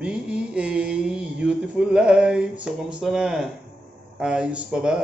BEA, Beautiful Life. So, kamusta na? Ayos pa ba?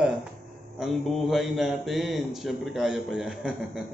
Ang buhay natin. Siyempre, kaya pa yan.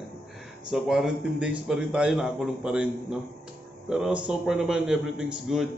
so, quarantine days pa rin tayo. Nakakulong pa rin, no? Pero so far naman, everything's good.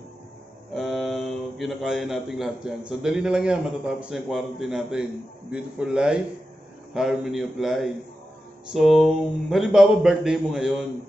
Ah, kinakaya natin lahat yan. Sandali na lang yan, matatapos na yung quarantine natin. Beautiful life, harmony of life. So, halimbawa birthday mo ngayon.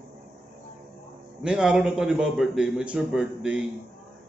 Ngayong araw na to, halimbawa birthday mo, it's your birthday.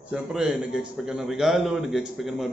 Siyempre, nag-expect ka ng regalo, nag-expect ka ng mga